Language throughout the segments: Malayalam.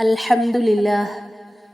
الحمد لله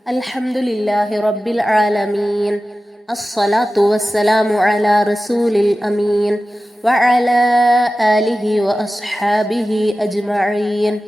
الحمد لله رب العالمين الصلاة والسلام على رسول الأمين وعلى آله وأصحابه أجمعين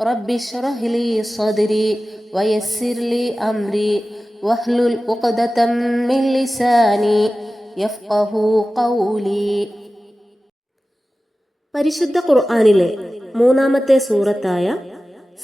رب اشرح لي صدري ويسر لي أمري واحلل عقدة من لساني يفقه قولي പരിശുദ്ധ ഖുർആാനിലെ മൂന്നാമത്തെ സൂറത്തായ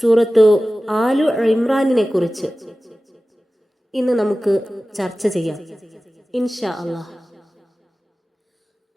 സൂറത്തു ആലു ഇമ്രാനിനെ കുറിച്ച് ഇന്ന് നമുക്ക് ചർച്ച ചെയ്യാം. ഇൻഷാ അള്ളാഹ്.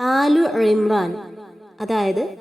ആലു ഇമ്രാൻ അതായത്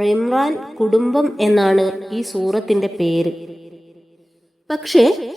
ഇമ്രാൻ കുടുംബം എന്നാണ് ഈ സൂറത്തിന്റെ പേര്. പക്ഷേ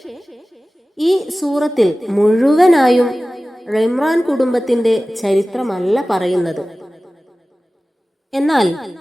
ഈ സൂറത്തിൽ മുഴുവനായും ഇമ്രാൻ കുടുംബത്തിന്റെ ചരിത്രമല്ല പറയുന്നത്. എന്നാൽ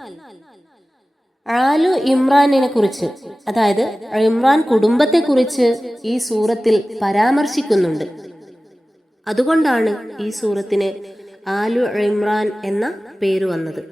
ആലു ഇമ്രാനിനെ കുറിച്ച് അതായത് ഇമ്രാൻ കുടുംബത്തെ കുറിച്ച് ഈ സൂറത്തിൽ പരാമർശിക്കുന്നുണ്ട്. അതുകൊണ്ടാണ് ഈ സൂറത്തിന് ആലു ഇമ്രാൻ എന്ന പേര് വന്നത്.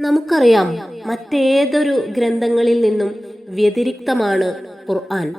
നമുക്കറിയാം മറ്റേതൊരു ഗ്രന്ഥങ്ങളിൽ നിന്നും വ്യതിരിക്തമാണ് ഖുർആൻ.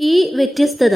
ഈ വ്യത്യസ്തത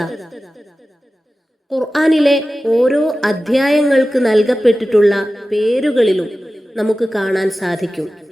ഖുർആനിലെ ഓരോ അധ്യായങ്ങൾക്ക് നൽകപ്പെട്ടിട്ടുള്ള പേരുകളിലും നമുക്ക് കാണാൻ സാധിക്കും.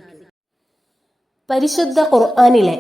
പരിശുദ്ധ ഖുർആാനിലെ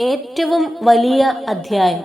ഏറ്റവും വലിയ അധ്യായം.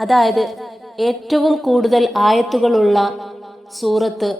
അതായത് ഏറ്റവും കൂടുതൽ ആയത്തുകളുള്ള സൂറത്ത്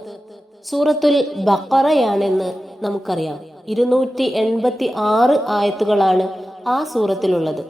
സൂറത്തുൽ ബക്കറയാണെന്ന് നമുക്കറിയാം. ഇരുന്നൂറ്റി എൺപത്തി ആറ് ആയത്തുകളാണ് ആ സൂറത്തിലുള്ളത്.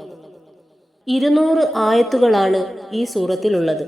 ഇരുന്നൂറ് ആയത്തുകളാണ് ഈ സൂറത്തിലുള്ളത്.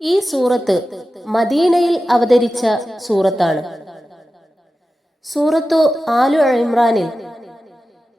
ഈ സൂറത്ത് മദീനയിൽ അവതരിച്ച സൂറത്താണ്. സൂറത്തു ആലു ഇമ്രാനിൽ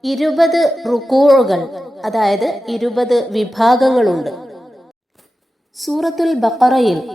ഇരുപത് റുക്കൂഴുകൾ അതായത് ഇരുപത് വിഭാഗങ്ങളുണ്ട്. സൂറത്തുൽ ബക്കറയിൽ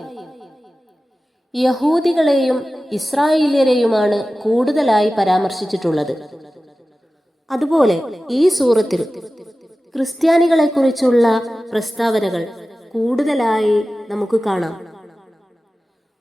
യഹൂദികളെയും ഇസ്രായേലിയരെയുമാണ് കൂടുതലായി പരാമർശിച്ചിട്ടുള്ളത്. അതുപോലെ ഈ സൂറത്തിൽ ക്രിസ്ത്യാനികളെക്കുറിച്ചുള്ള പ്രസ്താവനകൾ കൂടുതലായി നമുക്ക് കാണാം.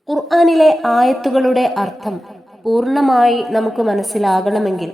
ഖുർആാനിലെ ആയത്തുകളുടെ അർത്ഥം പൂർണമായി നമുക്ക് മനസ്സിലാകണമെങ്കിൽ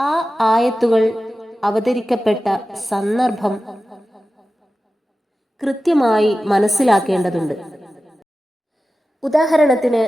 ആ ആയത്തുകൾ അവതരിക്കപ്പെട്ട സന്ദർഭം കൃത്യമായി മനസ്സിലാക്കേണ്ടതുണ്ട്. ഉദാഹരണത്തിന്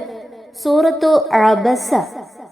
സൂറത്തു അബസ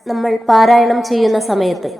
നമ്മൾ പാരായണം ചെയ്യുന്ന സമയത്ത്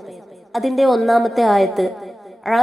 അതിന്റെ ഒന്നാമത്തെ ആയത്ത്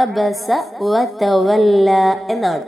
അബസ വതവല്ല എന്നാണ്.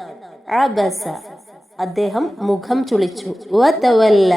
അബസ അദ്ദേഹം മുഖം ചുളിച്ചു വതവല്ല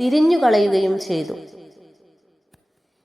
തിരിഞ്ഞു കളയുകയും ചെയ്തു.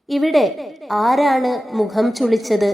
ഇവിടെ ആരാണ് മുഖം ചുളിച്ചത്?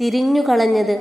തിരിഞ്ഞു കളഞ്ഞത്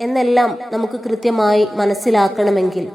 എന്നെല്ലാം നമുക്ക് കൃത്യമായി മനസ്സിലാക്കണമെങ്കിൽ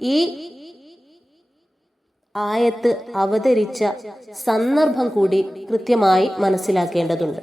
ഈ ആയത്ത് അവതരിച്ച സന്ദർഭം കൂടി കൃത്യമായി മനസ്സിലാക്കേണ്ടതുണ്ട്.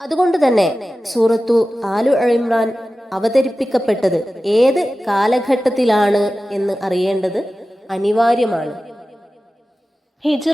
അതുകൊണ്ട് തന്നെ സൂറത്തു ആലു ഇമ്രാൻ അവതരിപ്പിക്കപ്പെട്ടത് ഏത് കാലഘട്ടത്തിലാണ് എന്ന് അറിയേണ്ടത് അനിവാര്യമാണ്. ഹിജ്റ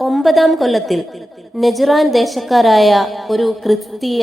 ഒമ്പതാം കൊല്ലത്തിൽ നെജ്റാൻ ദേശക്കാരായ ഒരു ക്രിസ്തീയ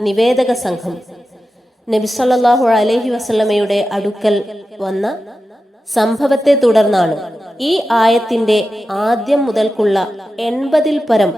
നിവേദക സംഘം. നബിസല്ലാഹു അലഹി വസല്ലമയുടെ അടുക്കൽ വന്ന സംഭവത്തെ തുടർന്നാണ് ഈ ആയത്തിന്റെ ആദ്യം മുതൽക്കുള്ള എൺപതിൽ പരം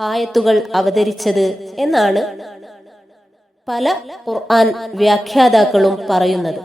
ആയത്തുകൾ അവതരിച്ചത് എന്നാണ് പല ഖുർആൻ വ്യാഖ്യാതാക്കളും പറയുന്നത്.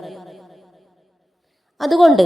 അതുകൊണ്ട്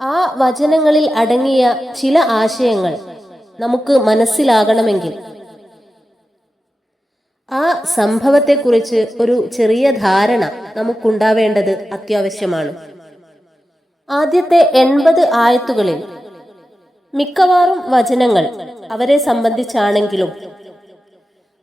ആ വചനങ്ങളിൽ അടങ്ങിയ ചില ആശയങ്ങൾ നമുക്ക് മനസ്സിലാകണമെങ്കിൽ ആ സംഭവത്തെക്കുറിച്ച് ഒരു ചെറിയ ധാരണ നമുക്കുണ്ടാവേണ്ടത് അത്യാവശ്യമാണ്. ആദ്യത്തെ എൺപത് ആയത്തുകളിൽ മിക്കവാറും വചനങ്ങൾ അവരെ സംബന്ധിച്ചാണെങ്കിലും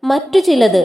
മറ്റു ചിലത്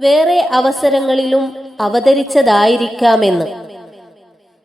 വേറെ അവസരങ്ങളിലും അവതരിച്ചതായിരിക്കാമെന്ന്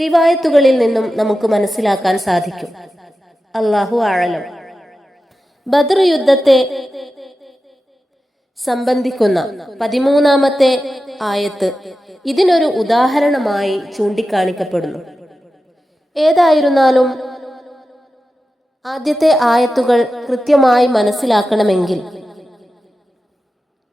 റിവായത്തുകളിൽ നിന്നും നമുക്ക് മനസ്സിലാക്കാൻ സാധിക്കും. അള്ളാഹു ആഴലം ബദർ യുദ്ധത്തെ സംബന്ധിക്കുന്ന പതിമൂന്നാമത്തെ ആയത്ത് ഇതിനൊരു ഉദാഹരണമായി ചൂണ്ടിക്കാണിക്കപ്പെടുന്നു. ഏതായിരുന്നാലും ആദ്യത്തെ ആയത്തുകൾ കൃത്യമായി മനസ്സിലാക്കണമെങ്കിൽ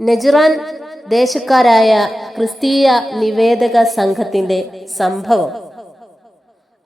നജ്റാൻ ദേശക്കാരായ ക്രിസ്തീയ നിവേദക സംഘത്തിന്റെ സംഭവം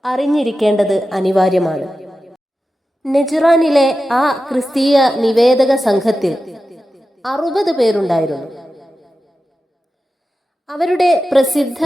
അറിഞ്ഞിരിക്കേണ്ടത് അനിവാര്യമാണ്. നെജ്റാനിലെ ആ ക്രിസ്തീയ നിവേദക സംഘത്തിൽ അറുപത് പേരുണ്ടായിരുന്നു. അവരുടെ പ്രസിദ്ധ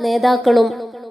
നേതാക്കളും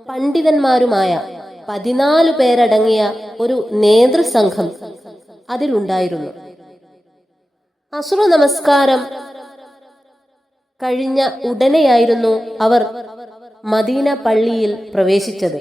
പണ്ഡിതന്മാരുമായ പതിനാല് പേരടങ്ങിയ ഒരു നേതൃസംഘം അതിലുണ്ടായിരുന്നു. അസുറ നമസ്കാരം കഴിഞ്ഞ ഉടനെയായിരുന്നു അവർ മദീന പള്ളിയിൽ പ്രവേശിച്ചത്.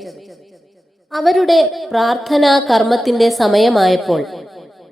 അവരുടെ പ്രാർത്ഥനാ കർമ്മത്തിന്റെ സമയമായപ്പോൾ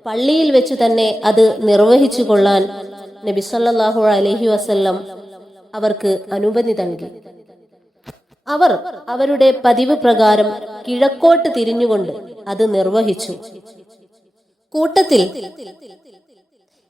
പള്ളിയിൽ വെച്ചു തന്നെ അത് നിർവഹിച്ചു കൊള്ളാൻ നബി അലഹി അലൈഹി വസല്ലം അവർക്ക് അനുമതി നൽകി. അവർ അവരുടെ പതിവ് പ്രകാരം കിഴക്കോട്ട് തിരിഞ്ഞുകൊണ്ട് അത് നിർവഹിച്ചു. കൂട്ടത്തിൽ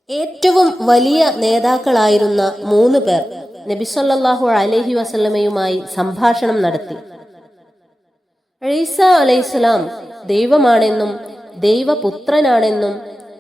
ഏറ്റവും വലിയ നേതാക്കളായിരുന്ന മൂന്ന് പേർ നബിസൊല്ലാഹു അലഹി വസല്ലമയുമായി സംഭാഷണം നടത്തി. ഈസ അലൈഹിസ്ലാം ദൈവമാണെന്നും ദൈവപുത്രനാണെന്നും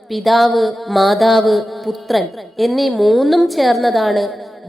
പിതാവ് മാതാവ് പുത്രൻ എന്നീ മൂന്നും ചേർന്നതാണ്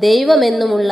ദൈവമെന്നുമുള്ള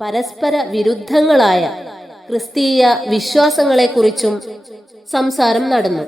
പരസ്പര വിരുദ്ധങ്ങളായ ക്രിസ്തീയ വിശ്വാസങ്ങളെക്കുറിച്ചും സംസാരം നടന്നു.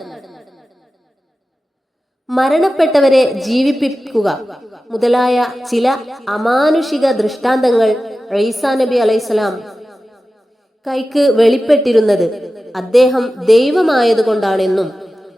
മരണപ്പെട്ടവരെ ജീവിപ്പിക്കുക. മുതലായ ചില അമാനുഷിക ദൃഷ്ടാന്തങ്ങൾ റൈസ നബി അലൈഹിസ്സലാം കൈക്ക് വെളിപ്പെട്ടിരുന്നത്. അദ്ദേഹം ദൈവമായതുകൊണ്ടാണെന്നും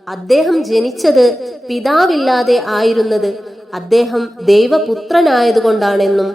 അദ്ദേഹം ജനിച്ചത് പിതാവില്ലാതെ ആയിരുന്നത് അദ്ദേഹം ദൈവപുത്രനായതുകൊണ്ടാണെന്നും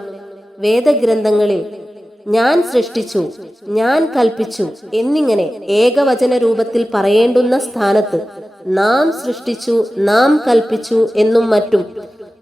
വേദഗ്രന്ഥങ്ങളിൽ ഞാൻ സൃഷ്ടിച്ചു ഞാൻ കൽപ്പിച്ചു എന്നിങ്ങനെ ഏകവചന രൂപത്തിൽ പറയേണ്ടുന്ന സ്ഥാനത്ത് നാം സൃഷ്ടിച്ചു നാം കൽപ്പിച്ചു എന്നും മറ്റും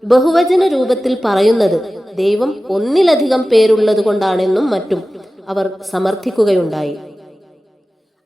ബഹുവചന രൂപത്തിൽ പറയുന്നത് ദൈവം ഒന്നിലധികം പേരുള്ളത് കൊണ്ടാണെന്നും മറ്റും അവർ സമർത്ഥിക്കുകയുണ്ടായി.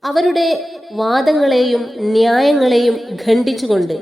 അവരുടെ വാദങ്ങളെയും ന്യായങ്ങളെയും ഖണ്ഡിച്ചുകൊണ്ട്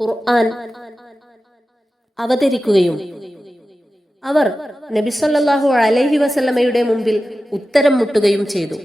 ഖുർആൻ അവതരിക്കുകയും അവർ നബിസല്ലാഹു അലൈഹി വസല്ലമയുടെ മുമ്പിൽ ഉത്തരം മുട്ടുകയും ചെയ്തു.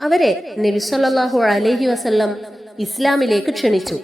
അവരെ നബിസല്ലാഹു അലൈഹി വസല്ലം ഇസ്ലാമിലേക്ക് ക്ഷണിച്ചു.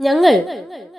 ഞങ്ങൾ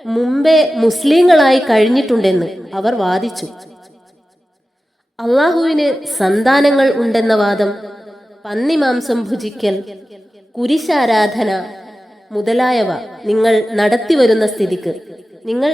മുമ്പേ മുസ്ലിങ്ങളായി കഴിഞ്ഞിട്ടുണ്ടെന്ന് അവർ വാദിച്ചു. അള്ളാഹുവിന് സന്താനങ്ങൾ ഉണ്ടെന്ന വാദം പന്നിമാംസം ഭുജിക്കൽ കുരിശാരാധന മുതലായവ നിങ്ങൾ നടത്തിവരുന്ന സ്ഥിതിക്ക് നിങ്ങൾ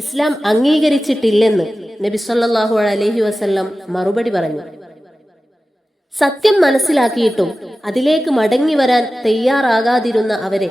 ഇസ്ലാം അംഗീകരിച്ചിട്ടില്ലെന്ന് നബി സല്ലാഹു അലഹി വസല്ലം മറുപടി പറഞ്ഞു. സത്യം മനസ്സിലാക്കിയിട്ടും അതിലേക്ക് മടങ്ങി വരാൻ തയ്യാറാകാതിരുന്ന അവരെ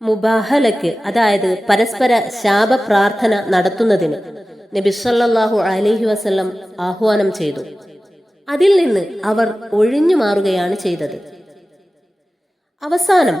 മുബാഹലക്ക് അതായത് പരസ്പര ശാപ പ്രാർത്ഥന നടത്തുന്നതിന് നബി സല്ലല്ലാഹു അലൈഹി വസല്ലം ആഹ്വാനം ചെയ്തു. അതിൽ നിന്ന് അവർ ഒഴിഞ്ഞു മാറുകയാണ് ചെയ്തത്. അവസാനം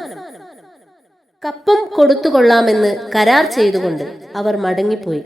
കപ്പം കൊടുത്തുകൊള്ളാമെന്ന് കരാർ ചെയ്തുകൊണ്ട് അവർ മടങ്ങിപ്പോയി.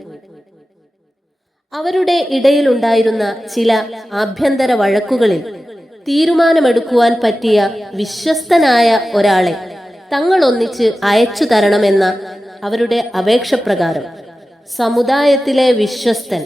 അവരുടെ ഇടയിലുണ്ടായിരുന്ന ചില ആഭ്യന്തര വഴക്കുകളിൽ തീരുമാനമെടുക്കുവാൻ പറ്റിയ വിശ്വസ്തനായ ഒരാളെ തങ്ങൾ ഒന്നിച്ച് അയച്ചു തരണമെന്ന അവരുടെ അപേക്ഷപ്രകാരം സമുദായത്തിലെ വിശ്വസ്തൻ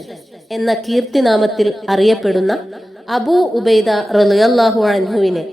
എന്ന കീർത്തിനാമത്തിൽ അറിയപ്പെടുന്ന അബൂ ഉബൈദ റളിയല്ലാഹു അൻഹുവിനെ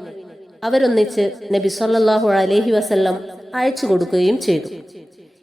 അവരൊന്നിച്ച് നബി സല്ലാഹു അലൈഹി വസല്ലം അയച്ചു കൊടുക്കുകയും ചെയ്തു.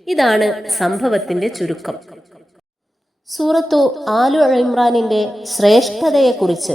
ഇതാണ് സംഭവത്തിന്റെ ചുരുക്കം. സൂറത്തു ആലു ഇമ്രാനിന്റെ ശ്രേഷ്ഠതയെക്കുറിച്ച്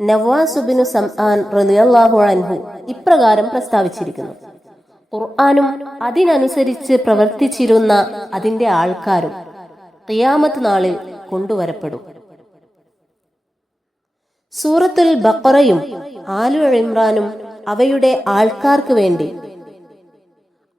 നവാസുബിനു അൻഹു ഇപ്രകാരം പ്രസ്താവിച്ചിരിക്കുന്നു. ഖുർആാനും അതിനനുസരിച്ച് പ്രവർത്തിച്ചിരുന്ന അതിന്റെ ആൾക്കാരും ഖിയാമത്ത് നാളിൽ കൊണ്ടുവരപ്പെടും. സൂറത്തുൽ ബക്കറയും ആലു ഇമ്രാനും അവയുടെ ആൾക്കാർക്ക് വേണ്ടി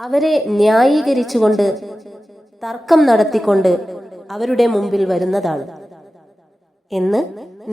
അവരെ ന്യായീകരിച്ചുകൊണ്ട് തർക്കം നടത്തിക്കൊണ്ട് അവരുടെ മുമ്പിൽ വരുന്നതാണ്. എന്ന്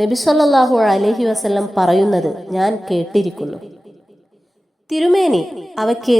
നബിസൊല്ലാഹു അലഹി വസ്ല്ലം പറയുന്നത് ഞാൻ കേട്ടിരിക്കുന്നു. തിരുമേനി അവയ്ക്ക്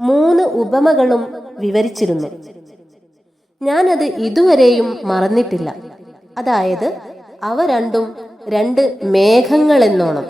മൂന്ന് ഉപമകളും വിവരിച്ചിരുന്നു. ഞാനത് ഇതുവരെയും മറന്നിട്ടില്ല. അതായത് അവ രണ്ടും രണ്ട് മേഘങ്ങളെന്നോണം.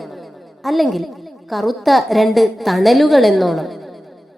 അല്ലെങ്കിൽ കറുത്ത രണ്ട് തണലുകൾ എന്നോണം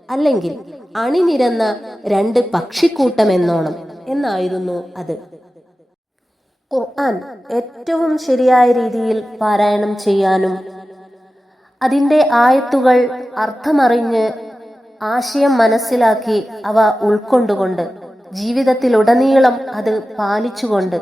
അല്ലെങ്കിൽ അണിനിരന്ന രണ്ട് പക്ഷിക്കൂട്ടം എന്നോണം എന്നായിരുന്നു അത്. ഖുർആൻ ഏറ്റവും ശരിയായ രീതിയിൽ പാരായണം ചെയ്യാനും അതിന്റെ ആയത്തുകൾ അർത്ഥമറിഞ്ഞ് ആശയം മനസ്സിലാക്കി അവ ഉൾക്കൊണ്ടുകൊണ്ട് ജീവിതത്തിലുടനീളം അത് പാലിച്ചുകൊണ്ട്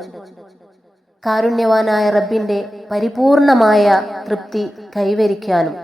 കാരുണ്യവാനായ റബ്ബിന്റെ പരിപൂർണമായ തൃപ്തി കൈവരിക്കാനും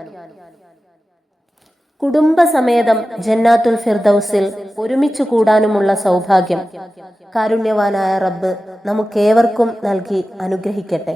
കുടുംബസമേതം ജന്നാത്തുൽ ഫിർദൌസിൽ ഒരുമിച്ച് കൂടാനുമുള്ള സൗഭാഗ്യം. കാരുണ്യവാനായ റബ്ബ് നമുക്കേവർക്കും നൽകി അനുഗ്രഹിക്കട്ടെ.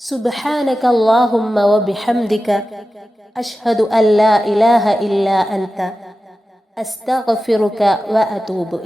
സുബ്ഹാനക അല്ലാഹുമ്മ വബിഹംദിക അഷ്ഹദു അല്ലാ ഇലാഹ ഇല്ലാ അൻത അസ്തഗ്ഫിറുക വഅതൂബു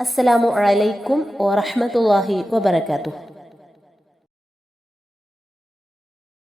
السلام അസ്സലാമു അലൈക്കും الله വബറകാതുഹു.